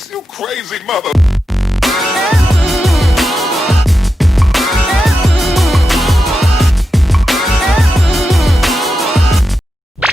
this, you crazy mother.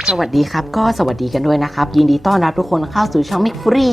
สวัสดีครับ ก็สวัสดีกันด้วยนะครับ ยินดีต้อนรับทุกคนเข้าสู่ช่องมิกฟรี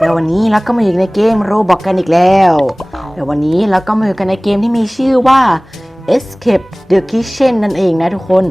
แล้ววันนี้เราก็มาอยู่ในเกมโรบอกกันอีกแล้วเดี๋ยววันนี้เราก็มาอยู่กันในเกมที่มีชื่อว่า Escape the Kitchen นั่นเองนะทุกคน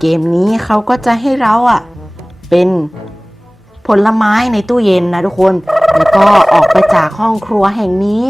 เกมนี้เขาก็จะให้เราอะเป็น ผลไม้ในตู้เย็นนะทุกคน แล้วก็ออกไปจากห้องครัวแห่งนี้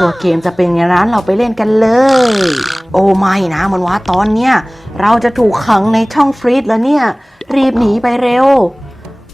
ตัวเกมจะเป็นอย่างนั้นเราไปเล่นกันเลย โอ้ไม่นะมันว่าตอนเนี้ยเราจะถูกขังในช่องฟรีซแล้วเนี่ย รีบหนีไปเร็ว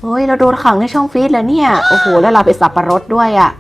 เฮ้ยเราโดนขังในช่องฟรีซแล้วเนี่ยโอ้โหแล้วเราไปสับประรดด้วยอะ่ะ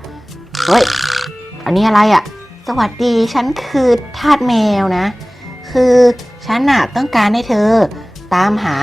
เฮ้ยอันนี้อะไรอะ่ะ สวัสดีฉันคือทาสแมวนะ คือฉันน่ะต้องการให้เธอ ตามหา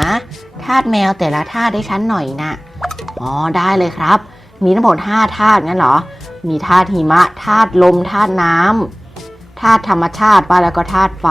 ทาสแมวแต่ละทาสให้ฉันหน่อยนะ อ๋อได้เลยครับ มีทั้งหมด5ธาตุงั้นเหรอ มีธาตุหิมะธาตุลมธาตุน้ำธาตุธรรมชาติป้าแล้วก็ธาตุไฟ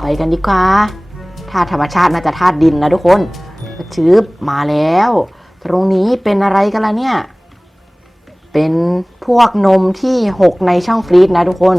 ไปกันดีกว่าธาตุธรรมชาติน่าจะธาตุดินนะทุกคนชืบมาแล้ว ตรงนี้เป็นอะไรกันล่ะเนี่ย เป็นพวกนมที่หกในช่องฟรีซนะทุกคน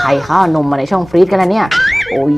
ใครเข้าเอานมมาในช่องฟรีซกันล่ะเนี่ย โอ้ย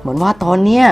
เหมือนว่าตอนเนี้ย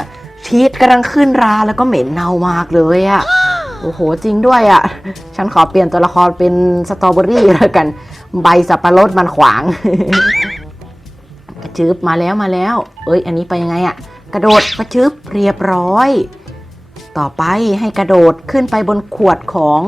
ชีสกำลังขึ้นราแล้วก็เหม็นเน่ามากเลยอะ โอ้โห จริงด้วยอะฉันขอเปลี่ยนตัวละครเป็นสตรอเบอรี่แล้วกัน ใบสับปะรดมันขวาง กระชืบมาแล้วมาแล้ว เอ้ย อันนี้ไปยังไงอะกระโดดกระชืบเรียบร้อย ต่อไปให้กระโดดขึ้นไปบนขวดของ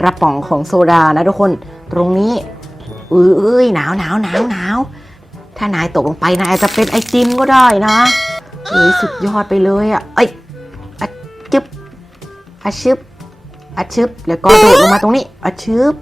กระป๋องของโซดานะทุกคน ตรงนี้เอ้ยหนาวหนาวหนาวหนาวถ้านายตกลงไปนายอาจจะเป็นไอติมก็ได้นะเอ้ยสุดยอดไปเลยอะเอ้ยอะจึบอะชึบ อะชึบแล้วก็โดดลงมาตรงนี้อะชึบ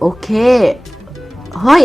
โอเค เฮ้ย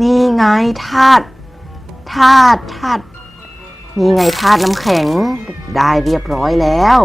นี่ไงธาตุธาตุธาตุนี่ไงธาตุน้ำแข็งได้เรียบร้อยแล้ว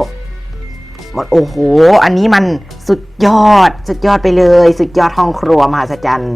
หมันโอ้โห อันนี้มันสุดยอด สุดยอดไปเลย สุดยอดห้องครัวมหัศจรรย์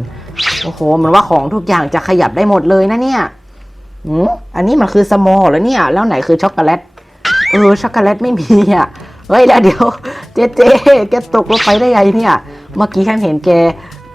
โอ้โหมันว่าของทุกอย่างจะขยับได้หมดเลยนะเนี่ยอืมอันนี้มันคือสมอแล้วเนี่ย แล้วไหนคือช็อกโกแลต เออ ช็อกโกแลตไม่มีอะ เฮ้ยแล้วเดี๋ยว เจ๊เจ๊แกตกลงไปได้ไงเนี่ย เมื่อกี้ฉันเห็นแก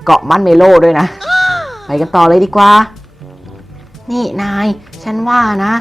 เกาะมันเมโลด้วยนะ ไปกันต่อเลยดีกว่า นี่นาย ฉันว่านะ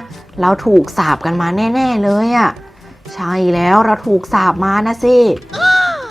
เราถูกสาบกันมาแน่ ๆ เลยอะ่ะ ใช่แล้วเราถูกสาบมานะสิ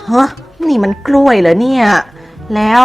เฮ้นี่มันกล้วยเหรอเนี่ย แล้ว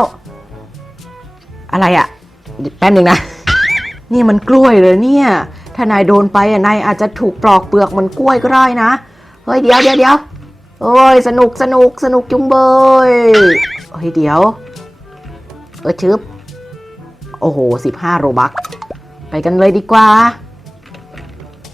อะไรอะ่ะ แป๊บนึงนะ นี่มันกล้วยเลยเนี่ย ถ้านายโดนไปอะนายอาจจะถูกปลอกเปลือกเหมันกล้วยก็ได้นะ เฮ้ยเดี๋ยวเดี๋ยวเดี๋ยวโอ้ยสนุกสนุกสนุกจุงเบยเฮ้ยเดี๋ยวเออชึบโอ้โหสิบห้าโรบักไปกันเลยดีกว่า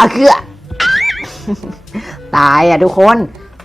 อะเกือตายอะทุกคน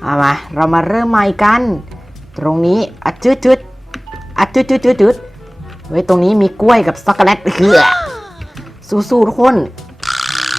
เอามาเรามาเริ่มใหม่กัน ตรงนี้อะจืดจืดอะจืดจืดจืดจืดเฮ้ยตรงนี้มีกล้วยกับช็อกโกแลตเกือสู้ๆทุกคน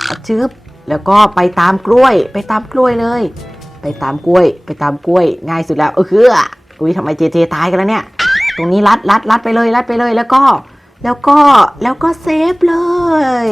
อะชืบ แล้วก็ไปตามกล้วย ไปตามกล้วยเลย ไปตามกล้วย ไปตามกล้วย ง่ายสุดแล้วเออคืออุ้ยทำไมเจเจตายกันแล้วเนี่ย ตรงนี้ลัดลัดลัดไปเลยลัดไปเลยแล้วก็ แล้วก็แล้วก็เซฟเลย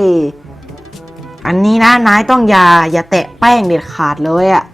อันนี้นะนายต้องอย่าอย่าแตะแป้งเด็ดขาดเลยอะ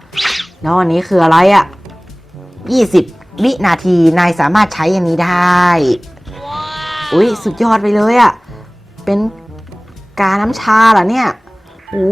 แล้วอันนี้คืออะไรอะ20วินาทีนายสามารถใช้อันนี้ได้ อุ้ยสุดยอดไปเลยอะเป็นกาน้ำชาเหรอเนี่ย โอ้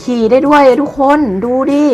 ขี่ได้ด้วยทุกคนดูดิ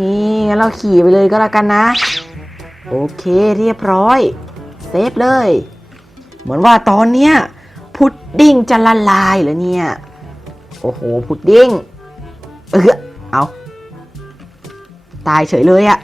นี่งั้นเราขี่ไปเลยก็แล้วกันนะ โอเคเรียบร้อย เซฟเลย เหมือนว่าตอนเนี้ยพุดดิ้งจะละลายแล้วเนี่ย โอ้โหพุดดิ้งเออเอาตายเฉยเลยอะ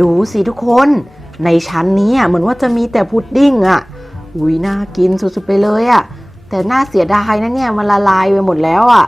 ดูสิทุกคนในชั้นนี้เหมือนว่าจะมีแต่พุดดิ้งอะอุ้ยน่ากินสุดๆไปเลยอะ แต่น่าเสียดายนะเนี่ยมันละลายไปหมดแล้วอะ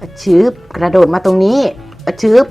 อะชืบกระโดดมาตรงนี้ชืบ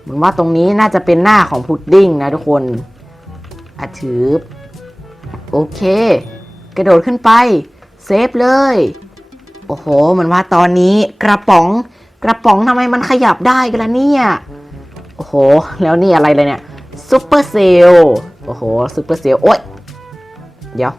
เหมือนว่าตรงนี้น่าจะเป็นหน้าของพุดดิ้งนะทุกคนอะชืบโอเค กระโดดขึ้นไปเซฟเลย โอ้โหเหมันว่าตอนนี้กระป๋องกระป๋องทำไมมันขยับได้กันล่ะเนี่ย โอ้โห แล้วนี่อะไรเลยเนี่ยซูเปอร์เซลโอ้โหซูเปอร์เซลโอ๊ยเดี๋ยว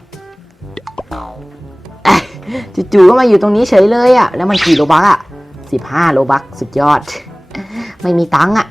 จู่ๆก็มาอยู่ตรงนี้เฉยเลยอะแล้วมันกี่โลบักอะสิบห้าโลบักสุดยอด ไม่มีตังค์อะ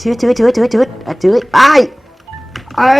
ชืดชืดชืดชืดชืดอะชืดไอไอ้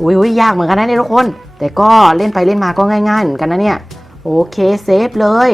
อุ้ยอุ้ยยากเหมือนกันนะเนี่ยทุกคน แต่ก็เล่นไปเล่นมาก็ง่ายๆเหมือนกันนะเนี่ย โอเคเซฟเลย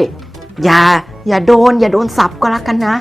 อย่าอย่าโดนอย่าโดนสับก็แล้วกันนะ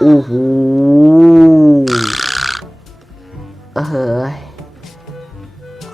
โอ้โหเออ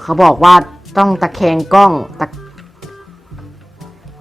เขาบอกว่าต้องตะแคงกล้องตะ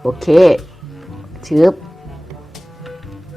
โอเคชึบ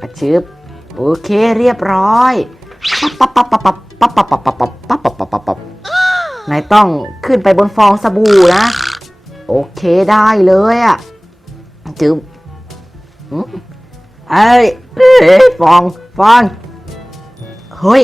อะชึบโอเคเรียบร้อยปั๊บปั๊บปั๊บปั๊บปั๊บปั๊บปั๊บปั๊บปั๊บปั๊บปั๊บปั๊บปั๊บนายต้องขึ้นไปบนฟองสบู่นะ โอเคได้เลยอะจึบหืมเอ้ยเอ้ยฟองฟองเฮ้ย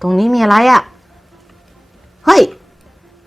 ตรงนี้มีอะไรอะ เฮ้ย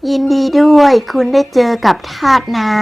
ยินดีด้วยคุณได้เจอกับธาตุน้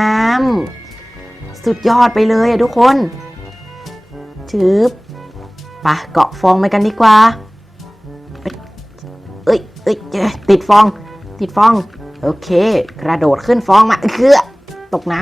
ำ สุดยอดไปเลยอะทุกคนชืบไปะเกาะฟองไปกันดีกว่าเอ้ยเอ้ยเอ้ยติดฟอง ติดฟอง โอเค กระโดดขึ้นฟองมาเคือตกน้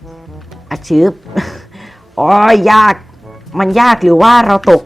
ำอาชืบอ๋อยาก มันยากหรือว่าเราตก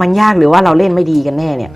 มันยากหรือว่าเราเล่นไม่ดีกันแน่เนี่ย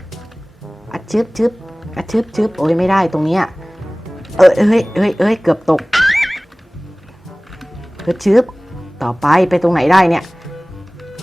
อาชึบชึบอาชึบชึบโอ้ยไม่ได้ตรงเนี้ยเอ้ยเอ้ยเอ้ยเอ้ยเกือบตก ฮ้ยชึบต่อไปไปตรงไหนได้เนี่ย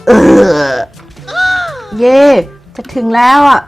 เออเย่จะถึงแล้วอะ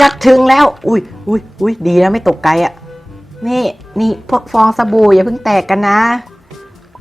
จะถึงแล้ว อุ้ยอุ้ยอุ้ยดีนะไม่ตกไกลอะ นี่นี่พวกฟองสบู่อย่าเพิ่งแตกกันนะ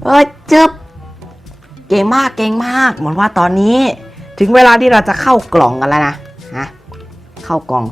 เอ้ยจึบเก่งมากเก่งมากเหมือนว่าตอนนี้ ถึงเวลาที่เราจะเข้ากล่องกันแล้วนะฮะเข้ากล่อง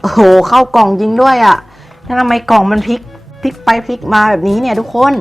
โอ้โหเข้ากล่องจริงด้วยอะแล้วทำไมกล่องมันพลิกพลิกไปพลิกมาแบบนี้เนี่ยทุกคน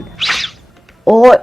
โอ้ย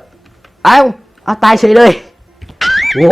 เอาเอาตายเฉยเลยโอ้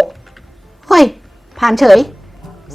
เฮ้ย ผ่านเฉย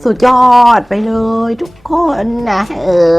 สุดยอดไปเลยทุกคนนะเออ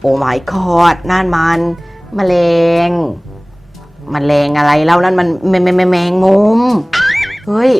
โอ้ my god นั่นมันมแมลงมแมลงอะไรแล้วนั่นมันแมแมแมแมงมุม เฮ้ย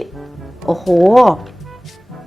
โอ้โห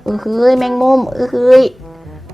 เออเฮ้ยแมงมุมเออเฮ้ย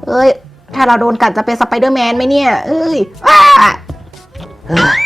เอ้ย ถ้าเราโดนกัดจะเป็นสไปเดอร์แมนไหมเนี่ย เอ้ยอ้าเฮ้ย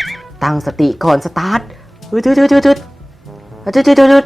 ตั้งสติก่อนสตาร์ทเฮ้ยจุดจุดจุดจุดจุดจุดดุด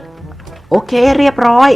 โอเคเรียบร้อย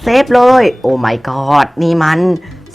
เซฟเลย โอ้ my god นี่มัน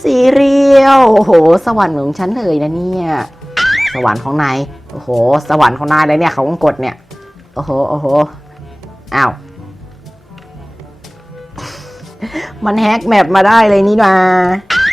ซีเรียลโอ้โห สวรรค์ของฉันเลยนะเนี่ย สวรรค์ของนาย โอ้โห สวรรค์ของนายเลยเนี่ยเขาต้องกดเนี่ย โอ้โห โอ้โห อ้าว มันแฮกแมปมาได้เลยนี่นา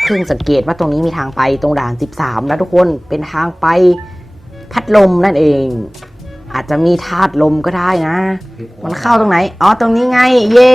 เพิ่งสังเกตว่าตรงนี้มีทางไปตรงด่าน 13นะทุกคน เป็นทางไปพัดลมนั่นเอง อาจจะมีธาตุลมก็ได้นะ มันเข้าตรงไหน อ๋อ ตรงนี้ไง เย้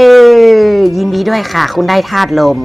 ยินดีด้วยค่ะ คุณได้ธาตุลม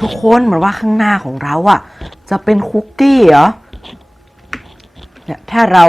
ทุกคนเหมือนว่าข้างหน้าของเราอะจะเป็นคุกกี้เหรอ เนี่ยถ้าเรา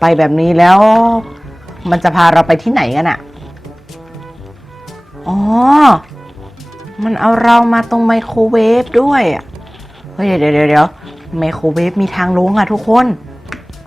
ไปแบบนี้แล้ว มันจะพาเราไปที่ไหนกันอะอ๋อ มันเอาเรามาตรงไมโครเวฟด้วยอะเฮ้ยเดี๋ยวเดี๋ยวเดี๋ยวไมโครเวฟมีทางลงอะทุกคน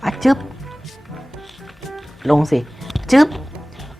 อะจึ๊บ ลงสิจึ๊บ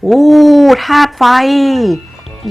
อู้ธาตุไฟ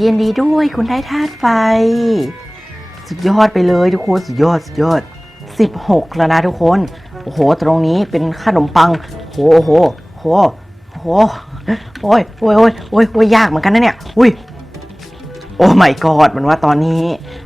ยินดีด้วยคุณได้ธาตุไฟ สุดยอดไปเลยทุกคนสุดยอดสุดยอด 16 แล้วนะทุกคน โอ้โห ตรงนี้เป็นขนมปังโอ้โหโอ้โหโอ้โหโอ้ยโอ้ยโอ้ยโอ้ยโอ้ยยากเหมือนกันนะเนี่ยอุ้ยโอ้ my god มันว่าตอนนี้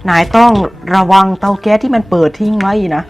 นายต้องระวังเตาแก๊สที่มันเปิดทิ้งไว้นะ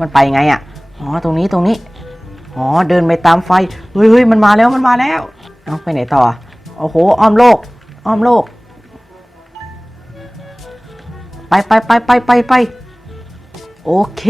มันไปไงอะ่ะอ๋อตรงนี้ตรงนี้ อ๋อเดินไปตามไฟเฮ้ยเฮ้ยมันมาแล้วมันมาแล้วเอาไปไหนต่อโอ้โหอ้อมโลก อ้อมโลก ไปไปไปไปไปไปโอเค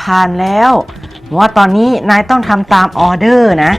ผ่านแล้วว่าตอนนี้นายต้องทำตามออเดอร์นะ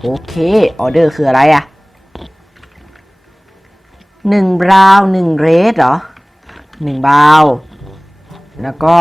โอเค ออเดอร์คืออะไรอะหนึ่งบราว์หนึ่งเรดเหรอหนึ่งบราว์แล้วก็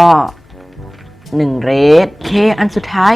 หนึ่งเรดเคอันสุดท้าย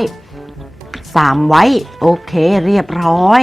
สามไว้ โอเคเรียบร้อย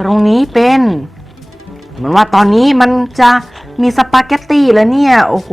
ตรงนี้เป็นเหมือนว่าตอนนี้มันจะมีสปาเกตตี้แล้วเนี่ย โอ้โห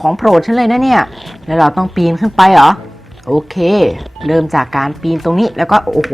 ของโปรดฉันเลยนะเนี่ย แล้วเราต้องปีนขึ้นไปเหรอ โอเค เริ่มจากการปีนตรงนี้แล้วก็โอ้โห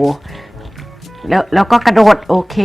แล้วแล้วก็กระโดด โอเค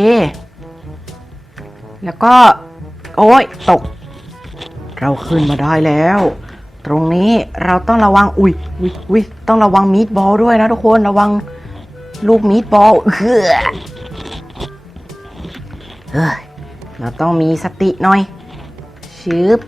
แล้วก็ โอ้ยตก เราขึ้นมาได้แล้ว ตรงนี้เราต้องระวัง อุ้ยอุ้ยอุ้ยต้องระวังมีดบอลด้วยนะทุกคน ระวัง ลูกมีดบอลเฮ้ยเราต้องมีสติหน่อย ชืบ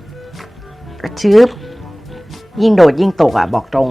ชึบยิ่งโดดยิ่งตกอะ บอกตรง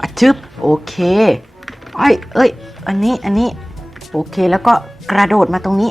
อะชึบโอเคไอ้ยเอ้ย อันนี้อันนี้ โอเคแล้วก็กระโดดมาตรงนี้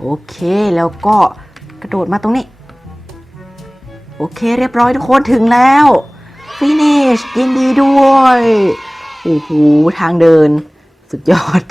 โอเคแล้วก็กระโดดมาตรงนี้ โอเคเรียบร้อยทุกคนถึงแล้ว finish ยินดีด้วย โอ้โหทางเดิน สุดยอด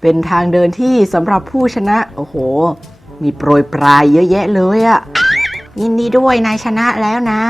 เป็นทางเดินที่สำหรับผู้ชนะ โอ้โห มีโปรยปลายเยอะแยะเลยอะยินดีด้วยนายชนะแล้วนะ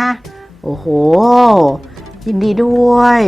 โอ้โห ยินดีด้วย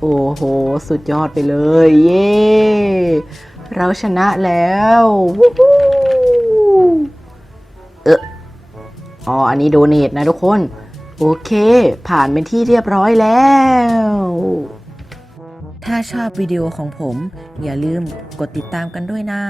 โอ้โห สุดยอดไปเลย เย้เราชนะแล้ววู้ฮู้เอออ๋อ อันนี้โดเนทนะทุกคน โอเค ผ่านเป็นที่เรียบร้อยแล้ว ถ้าชอบวิดีโอของผม อย่าลืมกดติดตามกันด้วยนะ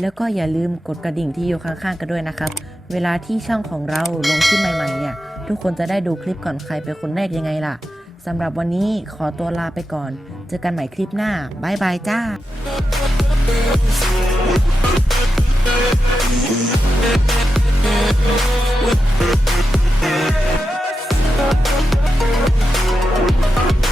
แล้วก็อย่าลืมกดกระดิ่งที่อยู่ข้างๆกันด้วยนะครับ เวลาที่ช่องของเราลงคลิปใหม่ๆเนี่ย ทุกคนจะได้ดูคลิปก่อนใครเป็นคนแรกยังไงล่ะสำหรับวันนี้ขอตัวลาไปก่อน เจอกันใหม่คลิปหน้าบายบายจ้า